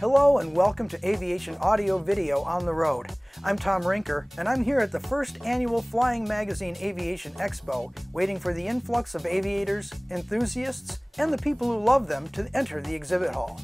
Hello and welcome to Aviation Audio Video on the Road. I'm Tom Rinker and I'm here at the first annual Flying Magazine Aviation Expo waiting for the influx of aviators, enthusiasts, and the people who love them to enter the exhibit hall.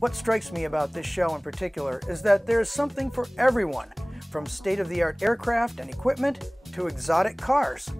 What strikes me about this show in particular is that there's something for everyone, from state-of-the-art aircraft and equipment to exotic cars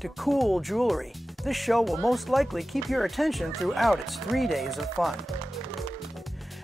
to cool jewelry. This show will most likely keep your attention throughout its three days of fun.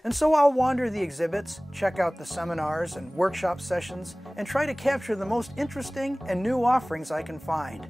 And so I'll wander the exhibits, check out the seminars and workshop sessions, and try to capture the most interesting and new offerings I can find.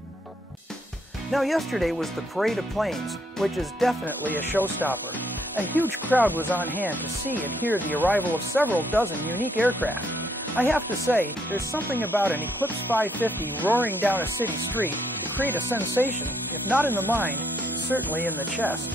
Now yesterday was the Parade of Planes, which is definitely a showstopper. A huge crowd was on hand to see and hear the arrival of several dozen unique aircraft. I have to say, there's something about an Eclipse 550 roaring down a city street to create a sensation, not in the mind, certainly in the chest.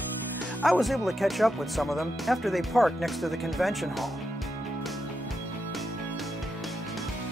I was able to catch up with some of them after they parked next to the convention hall.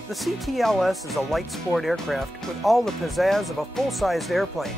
The CTLS is a light sport aircraft with all the pizzazz of a full-sized airplane.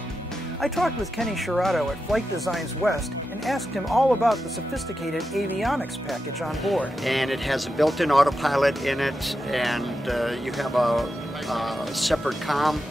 I talked with Kenny Shirato at Flight Designs West and asked him all about the sophisticated avionics package on board. And it has a built-in autopilot in it, and uh, you have a, a separate com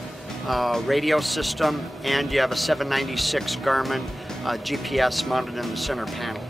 uh, radio system, and you have a 796 Garmin uh, GPS mounted in the center panel.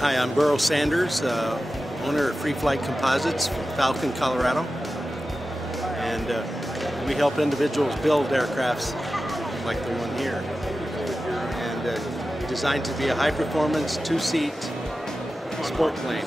Hi, I'm Burrow Sanders, uh, owner of Free Flight Composites Falcon, Colorado. And uh, we help individuals build aircrafts like the one here. And uh, designed to be a high performance, two seat sport plane.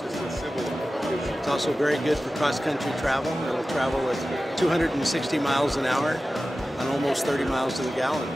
It's also very good for cross country travel. It'll travel at 260 miles an hour on almost 30 miles to the gallon.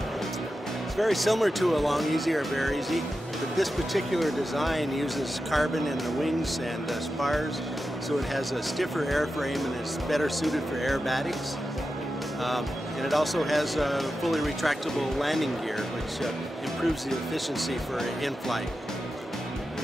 It's very similar to a Long-EZ or VariEze, but this particular design uses carbon in the wings and uh, spars, so it has a stiffer airframe and is better suited for aerobatics. Um, and it also has a fully retractable landing gear, which uh, improves the efficiency for in-flight.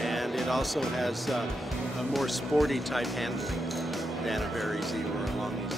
And it also has uh, a more sporty type handling than a VariEze or a Long-EZ.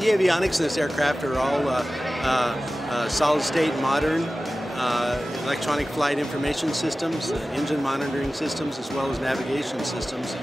The avionics in this aircraft are all uh, uh, uh solid-state modern uh, electronic flight information systems, engine monitoring systems, as well as navigation systems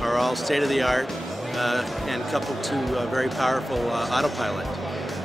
are all state-of-the-art uh, and coupled to a very powerful autopilot.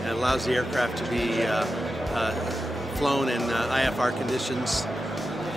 It allows the aircraft to be flown in IFR conditions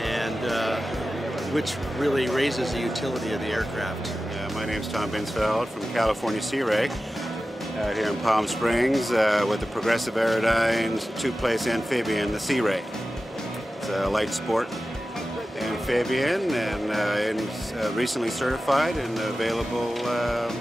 and which really raises the utility of the aircraft. Yeah, my name is Tom Binsfeld from California SeaRey out here in Palm Springs uh, with the Progressive Aerodyne two-place amphibian, the SeaRey. It's a light sport amphibian and, uh, uh, recently certified and available uh,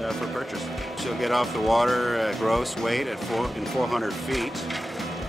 uh, for purchase. She'll get off the water gross weight at four, in 400 feet.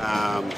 Um,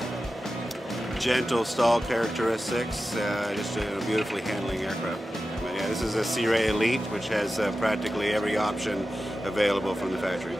gentle stall characteristics, uh, just a beautifully handling aircraft. Yeah, this is a SeaRey Elite, which has uh, practically every option available from the factory.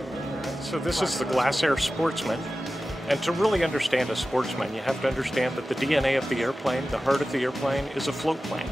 So this is the Glasair Sportsman. And to really understand a sportsman, you have to understand that the DNA of the airplane, the heart of the airplane, is a float plane.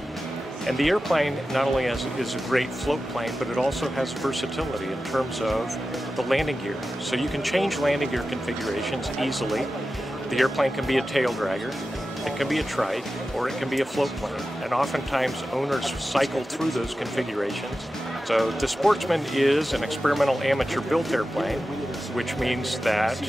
And the airplane not only has, is a great float plane, but it also has versatility in terms of the landing gear. So you can change landing gear configurations easily. The airplane can be a tail dragger, it can be a trike, or it can be a float plane. And oftentimes owners cycle through those configurations. So the Sportsman is an experimental amateur built airplane, which means that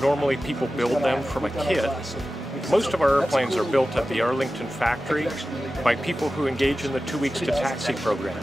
normally people build them from a kit. Most of our airplanes are built at the Arlington factory by people who engage in the Two Weeks to Taxi program.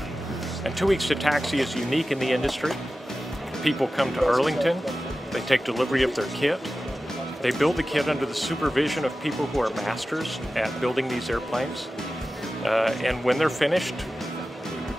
And Two Weeks to Taxi is unique in the industry. People come to Arlington, they take delivery of their kit, they build the kit under the supervision of people who are masters at building these airplanes. Uh, and when they're finished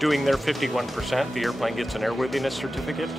doing their 51%, the airplane gets an airworthiness certificate.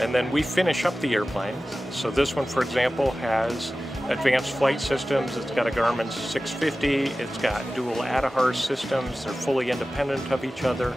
And then we finish up the airplane. So this one, for example, has advanced flight systems. It's got a Garmin 650. It's got dual ADAHRS systems. They're fully independent of each other.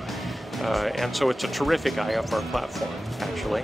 Uh, and so it's a terrific IFR platform, actually.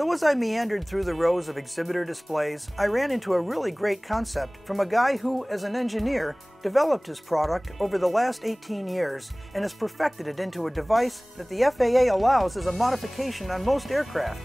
So as I meandered through the rows of exhibitor displays, I ran into a really great concept from a guy who, as an engineer, developed his product over the last 18 years and has perfected it into a device that the FAA allows as a modification on most aircraft.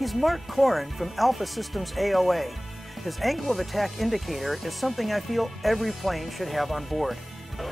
He's Mark Corin from Alpha Systems AOA. His angle of attack indicator is something I feel every plane should have on board.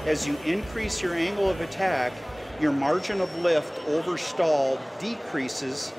As you increase your angle of attack, your margin of lift over stall decreases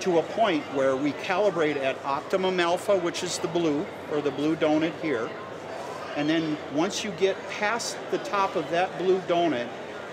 to a point where we calibrate at optimum alpha, which is the blue, or the blue donut here. And then once you get past the top of that blue donut,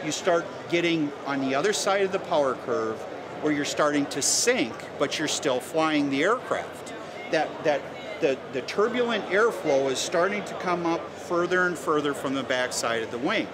you start getting on the other side of the power curve where you're starting to sink, but you're still flying the aircraft. That, that the, the turbulent airflow is starting to come up further and further from the backside of the wing.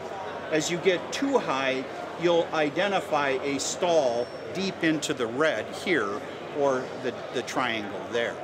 As you get too high, you'll identify a stall deep into the red here or the, the triangle there.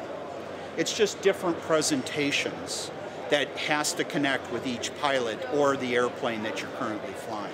It's just different presentations that has to connect with each pilot or the airplane that you're currently flying.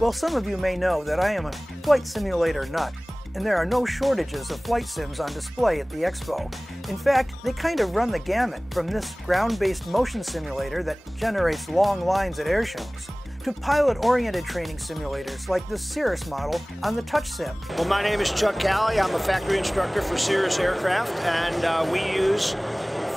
Well, some of you may know that I am a flight simulator nut, and there are no shortages of flight sims on display at the Expo. In fact, they kind of run the gamut from this ground-based motion simulator that generates long lines at air shows to pilot-oriented training simulators like the Cirrus model on the TouchSim. Well, my name is Chuck Calley. I'm a factory instructor for Cirrus Aircraft, and uh, we use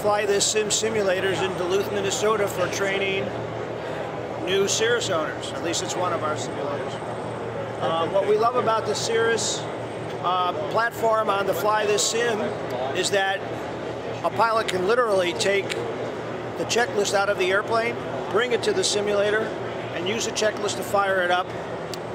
Fly This Sim simulators in Duluth, Minnesota for training new Cirrus owners. At least it's one of our simulators. Uh, what we love about the Cirrus uh, platform on the Fly This Sim is that a pilot can literally take the checklist out of the airplane, bring it to the simulator, use a checklist to fire it up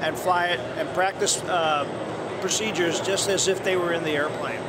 and fly it and practice uh, procedures just as if they were in the airplane.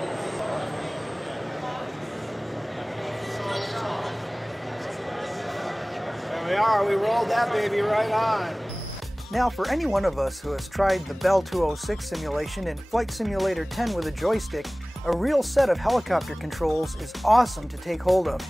There we are, we rolled that baby right on. Now, for any one of us who has tried the Bell 206 simulation in Flight Simulator 10 with a joystick, a real set of helicopter controls is awesome to take hold of.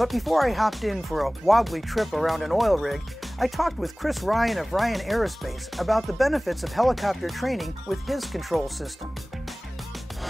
But before I hopped in for a wobbly trip around an oil rig, I talked with Chris Ryan of Ryan Aerospace about the benefits of helicopter training with his control system.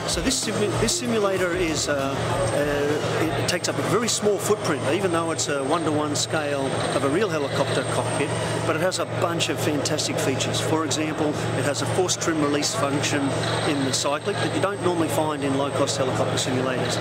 So this, this simulator is uh, uh, it takes up a very small footprint, even though it's a one-to-one scale of a real helicopter cockpit, but it has a bunch of fantastic features. For example, it has a force trim release function in the cyclic that you don't normally find in low-cost helicopter simulators.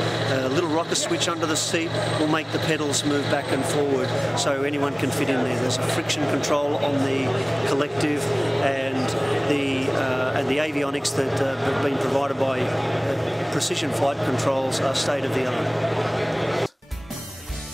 A little rocker switch under the seat will make the pedals move back and forward so anyone can fit in there. There's a friction control on the collective and the uh, and the avionics that uh, have been provided by uh, Precision Flight Controls are state of the art.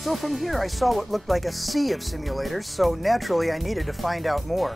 So from here I saw what looked like a sea of simulators, so naturally I needed to find out more.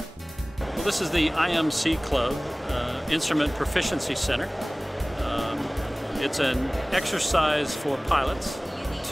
Well, this is the IMC Club uh, Instrument Proficiency Center. Um, it's an exercise for pilots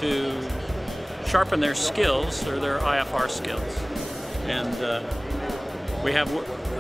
to sharpen their skills or their IFR skills. And uh, we have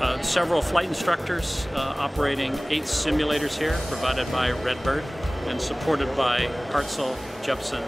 uh, several flight instructors uh, operating eight simulators here provided by Redbird and supported by Hartzell, Jeppesen,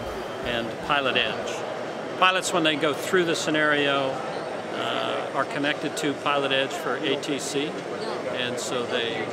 and Pilot Edge. Pilots, when they go through the scenario, uh, are connected to Pilot Edge for ATC, and so they.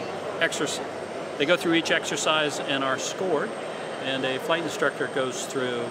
They go through each exercise and are scored, and a flight instructor goes through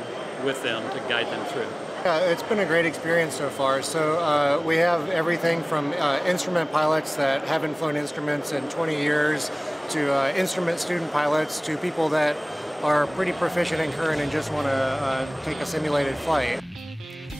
with them to guide them through. Yeah, it's been a great experience so far. So uh, we have everything from uh, instrument pilots that haven't flown instruments in 20 years to uh, instrument student pilots to people that are pretty proficient in current and just want to uh, take a simulated flight.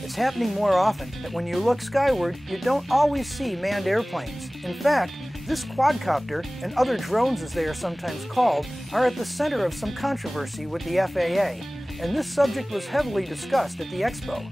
It's happening more often that when you look skyward, you don't always see manned airplanes. In fact, this quadcopter, and other drones as they are sometimes called, are at the center of some controversy with the FAA and this subject was heavily discussed at the Expo.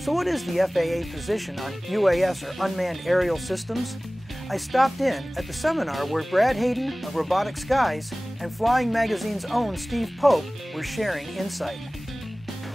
So what is the FAA position on UAS or unmanned aerial systems? I stopped in at the seminar where Brad Hayden of Robotic Skies and Flying Magazine's own Steve Pope were sharing insight.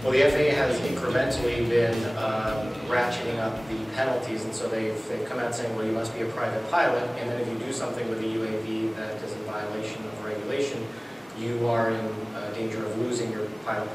Well, the FAA has incrementally been um, ratcheting up the penalties, and so they've, they've come out saying, well, you must be a private pilot, and then if you do something with a UAV that is in violation of regulation, you are in uh, danger of losing your pilot,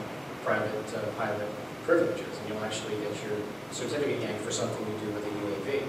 private uh, pilot privileges, and you'll actually get your certificate yanked for something you do with a UAV.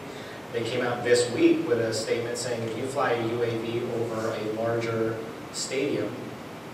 They came out this week with a statement saying if you fly a UAV over a larger stadium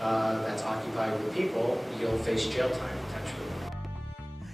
uh, that's occupied with people, you'll face jail time potentially.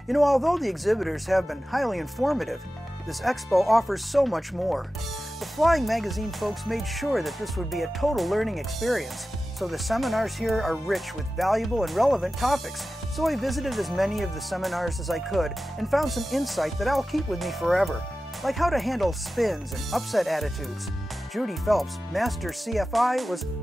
You know, although the exhibitors have been highly informative, this expo offers so much more. The Flying Magazine folks made sure that this would be a total learning experience so the seminars here are rich with valuable and relevant topics So I visited as many of the seminars as I could and found some insight that I'll keep with me forever, like how to handle spins and upset attitudes. Judy Phelps, Master CFI, was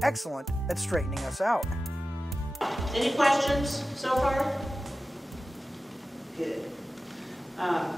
excellent at straightening us out. Any questions so far? Good. Um,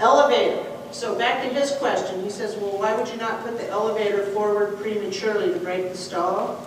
elevator. So back to his question, he says, well, why would you not put the elevator forward prematurely to break the stall?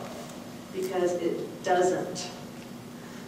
Because it doesn't.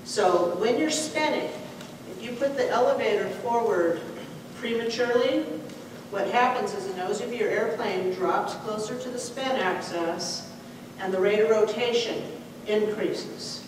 So when you're spinning, if you put the elevator forward prematurely, what happens is the nose of your airplane drops closer to the spin axis and the rate of rotation increases.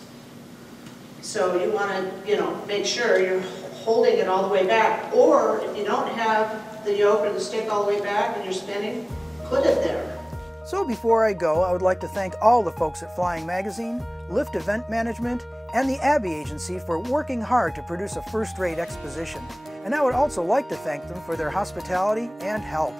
So you want to, you know, make sure you're holding it all the way back. Or if you don't have the yoke or the stick all the way back and you're spinning, put it there. So before I go, I would like to thank all the folks at Flying Magazine, Lift Event Management, and the Abbi Agency for working hard to produce a first-rate exposition. And I would also like to thank them for their hospitality and help.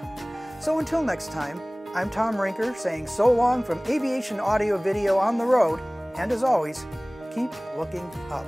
So until next time, I'm Tom Rinker saying so long from Aviation Audio Video on the Road, and as always, keep looking up.